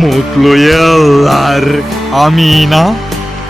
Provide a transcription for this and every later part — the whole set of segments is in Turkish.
Mutlu yıllar Amina.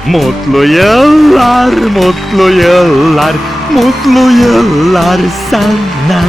Mutlu yıllar, mutlu yıllar, mutlu yıllar sana.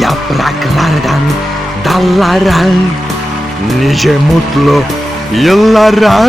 Yapraklardan dallara nice mutlu yıllara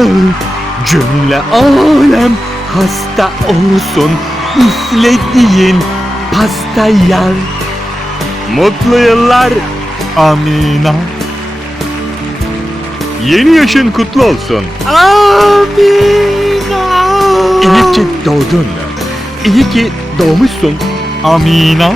cümle alem hasta olsun üflediğin pastaya. Mutlu yıllar Amina. Yeni yaşın kutlu olsun. Amina. İyi ki doğdun. İyi ki doğmuşsun. Amina.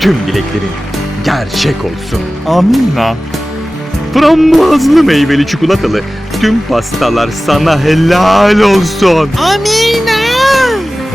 Tüm dileklerin gerçek olsun. Amina. Frambuazlı meyveli çikolatalı tüm pastalar sana helal olsun. Amina.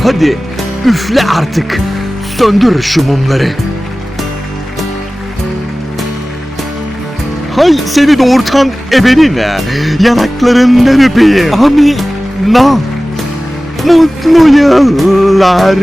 Hadi üfle artık. Söndür şu mumları. Hay seni doğurtan ebenine. Yanaklarından öpeyim. Amina. Mutlu yıllar.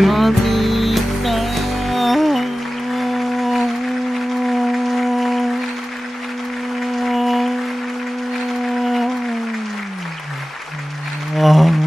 Ah.